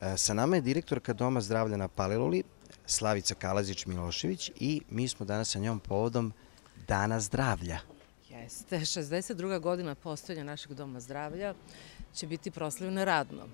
E, sa nama je direktorka Doma zdravlja na Paliluli, Slavica Kalazić-Milošević i mi smo danas sa njom povodom Dana zdravlja. Jeste, 62. godina postojanja našeg doma zdravlja će biti proslavljena radno.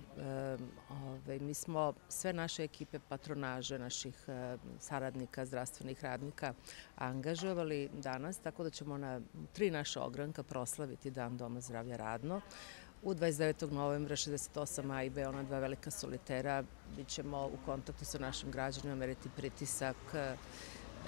Ove, mi smo sve naše ekipe patronaže, naših saradnika, zdravstvenih radnika angažovali danas, tako da ćemo na tri naša ogranka proslaviti Dan doma zdravlja radno. U 29. novembra 68 A i ona dva velika solitera, bit ćemo u kontaktu sa našim građanima, meriti pritisak,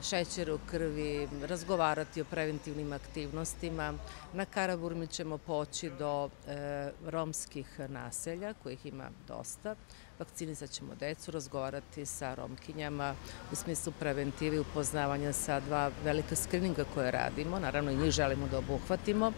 šećer u krvi, razgovarati o preventivnim aktivnostima. Na Karaburmi ćemo poći do e, romskih naselja, kojih ima dosta. Vakcinisat ćemo decu, razgovarati sa romkinjama u smislu preventive i upoznavanja sa dva velika skrininga koje radimo. Naravno i njih želimo da obuhvatimo.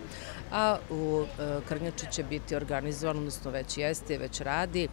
A u e, će biti organizovan, odnosno već jeste već radi,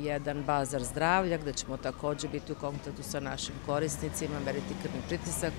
jedan bazar zdravlja gde ćemo takođe biti u kontaktu sa našim korisnicima, meriti krvni pritisak,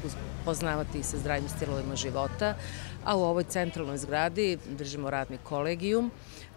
poznavati ih sa zdravim stilovima života, a u ovoj centralnoj zgradi držimo radni kolegijum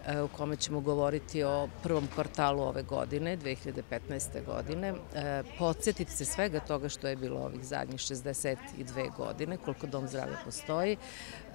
u kome ćemo govoriti o prvom kvartalu ove godine, 2015. godine, e, podsjetiti se svega toga što je bilo ovih zadnjih 62 godine, koliko Dom zdravlja postoji,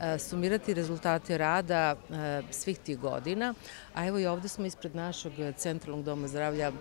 e, sumirati rezultate rada svih tih godina, a evo i ovde smo ispred našeg centralnog doma zdravlja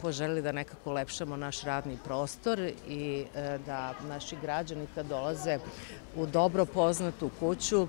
poželili da nekako lepšamo naš radni prostor i da naši građani kad dolaze u dobro poznatu kuću,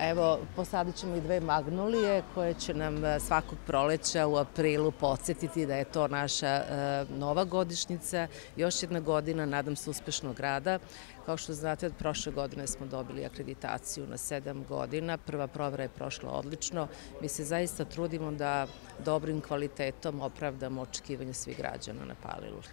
evo posadit ćemo i dve magnolije koje će nam svakog proleća u aprilu podsjetiti da je to naša nova godišnjica, još jedna godina, nadam se, uspešnog rada. Kao što znate, od prošle godine smo dobili akreditaciju na sedam godina. Prva provera je prošla odlično. Mi se zaista trudimo da dobrim kvalitetom opravdamo očekivanje svih građana na Paliluli.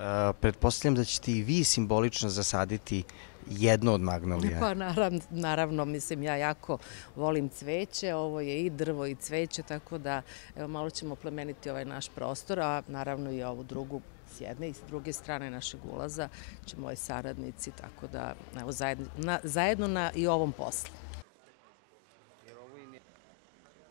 E, Pretpostavljam da ćete i vi simbolično zasaditi jedno od magnolija. Pa naravno, naravno, mislim, ja jako volim cveće, ovo je i drvo i cveće, tako da evo, malo ćemo plemeniti ovaj naš prostor, a naravno i ovu drugu s jedne i s druge strane našeg ulaza će moji saradnici, tako da evo, zajedno, na, zajedno na i ovom poslu.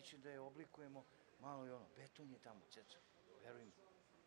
Mi ćemo da je oblikujemo malo i ono. Beton je tamo, ceca. Verujem.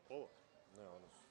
Ovo? Ne, ono su